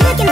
kicking